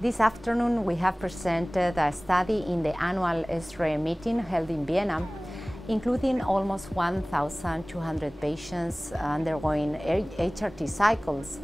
This afternoon we have presented a study in the annual ESHRE meeting held in Vienna including almost 1,200 patients undergoing HRT cycles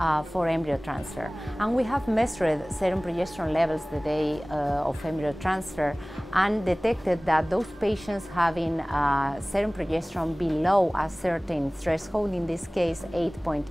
uh, for embryo transfer. And we have measured serum progesterone levels the day uh, of embryo transfer and detected that those patients having uh, serum progesterone below a certain threshold, in this case 8.8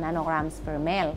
nanograms per ml,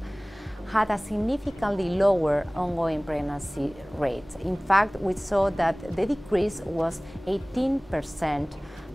had a significantly lower ongoing pregnancy rate. In fact, we saw that the decrease was 18%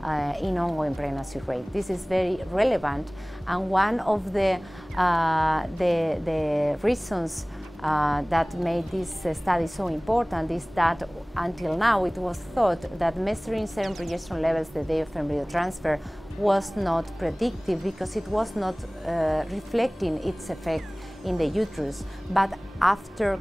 uh, in ongoing pregnancy rate. This is very relevant, and one of the, uh, the, the reasons uh, that made this uh, study so important is that until now it was thought that measuring serum progesterone levels the day of embryo transfer was not predictive because it was not uh, reflecting its effect in the uterus. But after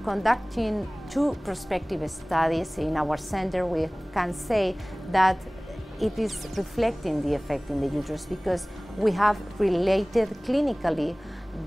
conducting two prospective studies in our center, we can say that it is reflecting the effect in the uterus because we have related clinically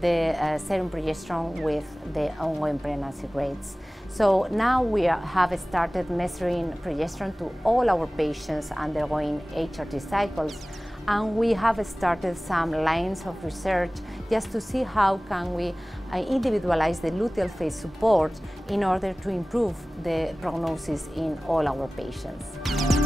the uh, serum progesterone with the ongoing pregnancy rates. So now we are, have started measuring progesterone to all our patients undergoing HRT cycles and we have started some lines of research just to see how can we uh, individualize the luteal phase support in order to improve the prognosis in all our patients.